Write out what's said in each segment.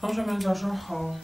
同学们早上好，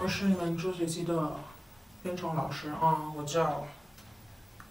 我是你们这学期的编程老师啊，我叫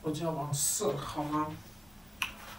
我叫王四，好吗？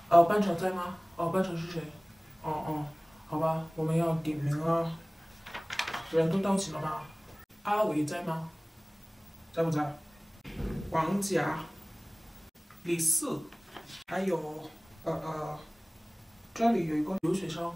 呃，班长在吗？哦，班长是谁？哦哦，好吧，我们要点名啊。人都到齐了吗？阿伟在吗？在不在？王甲、李四，还有呃呃，这里有一个留学生，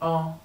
啊。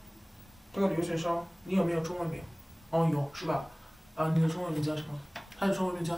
这个留学生，你有没有中文名？哦，有是吧？啊，你的中文名叫什么？他的中文名叫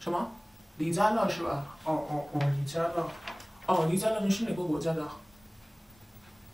什么？李佳乐是吧？哦哦哦，李佳乐。哦，李佳乐，你是哪个国家的？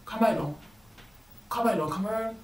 喀麦隆。喀麦隆，喀麦隆，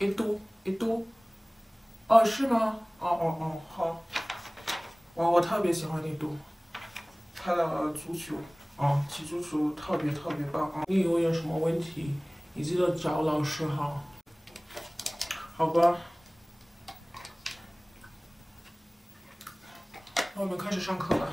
印度，印度。哦，是吗？哦哦哦，好。哇，我特别喜欢印度，他的足球，哦，踢足球特别特别棒啊！你以后有什么问题，你记得找老师哈。好吧，那我们开始上课吧。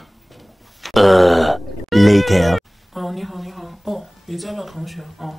呃，later。哦，你好，你好。哦，李佳乐同学。哦，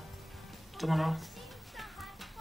怎么了？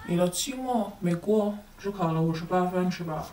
你的期末没过，只考了五十八分是吧？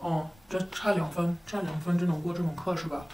哦，这差两分，差两分就能过这种课是吧？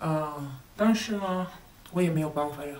嗯，但是呢，我也没有办法呀，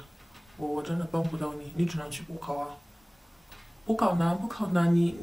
我我真的帮不到你，你只能去补考啊。补考难，补考难，你。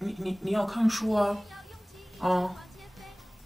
你你你要看书啊，啊，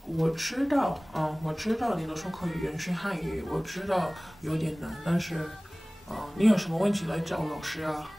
我知道啊，我知道你的授课语言是汉语，我知道有点难，但是，啊，你有什么问题来找老师啊，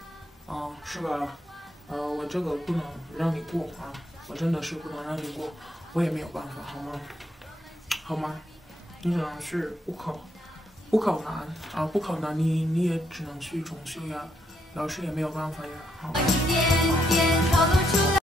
啊，是吧？呃，我这个不能让你过啊，我真的是不能让你过，我也没有办法，好吗？好吗？你只能去补考，补考难啊，补考难，你你也只能去重修呀，老师也没有办法呀，好。